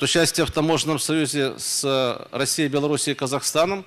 Участие в таможенном союзе с Россией, Белоруссией и Казахстаном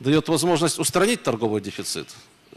дает возможность устранить торговый дефицит.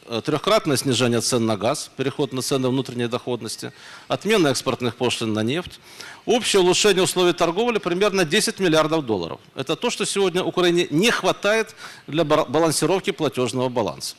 Э, Трехкратное снижение цен на газ, переход на цены внутренней доходности, отмена экспортных пошлин на нефть, общее улучшение условий торговли примерно 10 миллиардов долларов. Это то, что сегодня Украине не хватает для ба- балансировки платежного баланса.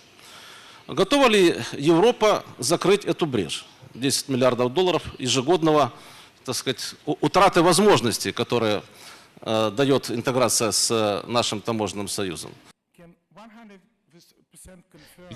Готова ли Европа закрыть эту брешь? 10 миллиардов долларов ежегодного, так сказать, у- утраты возможностей, которые э, дает интеграция с э, нашим таможенным союзом.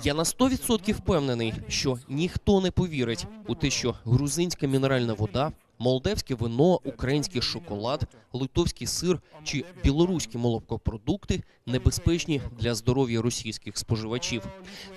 Я на 100% впевнений, що ніхто не повірить у те, що грузинська мінеральна вода, молдавське вино, український шоколад, литовський сир чи білоруські молокопродукти небезпечні для здоров'я російських споживачів.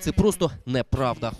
Це просто неправда.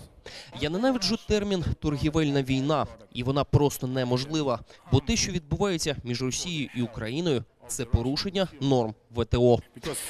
Я ненавиджу термін торгівельна війна, і вона просто неможлива, бо те, що відбувається між Росією і Україною, це порушення норм ВТО.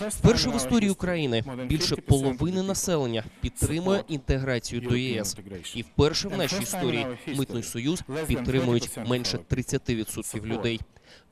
Вперше в історії України більше половини населення підтримує інтеграцію до єС. І вперше в нашій історії митний союз підтримують менше 30% людей.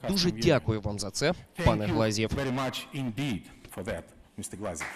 Дуже дякую вам за це, пане Глазєв. For that, Mr. Glaziev.